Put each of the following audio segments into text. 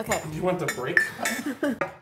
Okay. Do you want the break?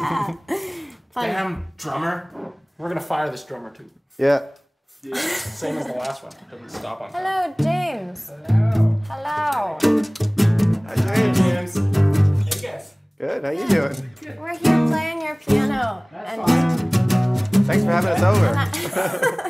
yeah. Damn drummer. We're gonna fire this drummer too. Yeah. yeah. Same as the last one. Doesn't stop on. Hello, James. Hello. Hello. Hi, James. Hey guys. Good. How you doing? Good. We're here playing your piano. That's and fine. Thanks for having us over.